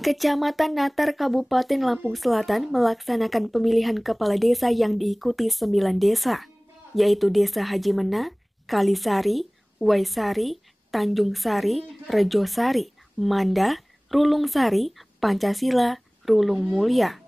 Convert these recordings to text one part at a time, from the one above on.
Kecamatan Natar Kabupaten Lampung Selatan melaksanakan pemilihan kepala desa yang diikuti 9 desa, yaitu Desa Haji Mena, Kalisari, Waisari, Tanjung Sari, Rejo Sari, Manda, Rulung Sari, Pancasila, Rulung Mulia.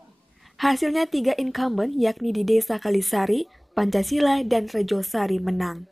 Hasilnya tiga incumbent yakni di Desa Kalisari, Pancasila, dan Rejo Sari menang.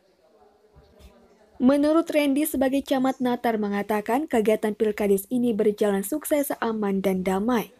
Menurut Randy sebagai camat Natar mengatakan kegiatan pilkades ini berjalan sukses, aman, dan damai.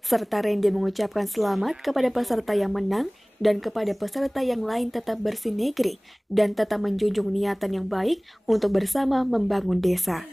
Serta Randy mengucapkan selamat kepada peserta yang menang dan kepada peserta yang lain tetap bersinergi dan tetap menjunjung niatan yang baik untuk bersama membangun desa.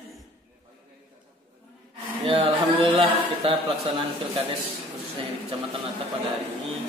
Ya, alhamdulillah kita pelaksanaan pilkades khususnya di Kecamatan Natar pada hari ini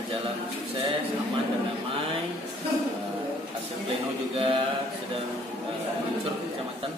berjalan sukses, aman dan pleno juga sedang uh, muncul ke kecamatan.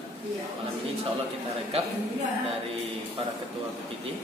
Malam ini insya Allah kita rekap dari para ketua BPD.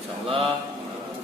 Insya Allah uh,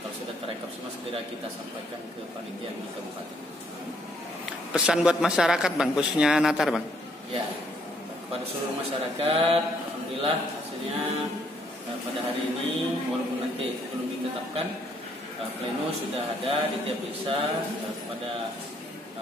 kalau sudah terekap semua segera kita sampaikan ke panitia di kabupaten. Pesan buat masyarakat bang, khususnya Natar bang. Ya, kepada seluruh masyarakat, alhamdulillah hasilnya eh, pada hari ini walaupun nanti belum ditetapkan, eh, pleno sudah ada di tiap desa eh, kepada eh,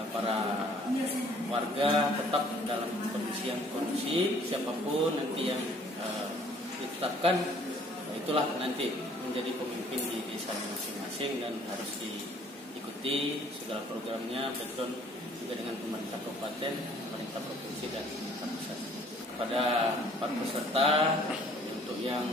para warga tetap dalam kondisi yang kondisi siapa pun nanti yang eh, ditetapkan eh, itulah nanti menjadi pemimpin di desa masing-masing dan harus diikuti segala programnya background juga dengan pemerintah kabupaten, pemerintah provinsi dan pemerintah pusat. Kepada para peserta untuk yang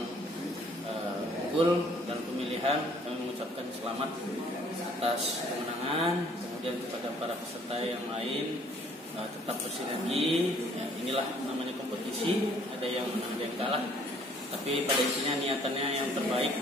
uh, unggul dan pemilihan kami mengucapkan selamat atas kemenangan. Kemudian kepada para peserta yang lain uh, tetap bersinergi. Ya, inilah namanya kompetisi. Ada yang menang, ada yang kalah. Tapi pada intinya niatannya yang terbaik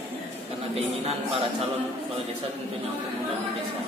karena keinginan para calon kepala desa tentunya untuk membangun desa.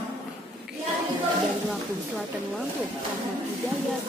Dari Lampung Selatan Lampung, Ahmad Hidayat,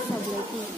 TV.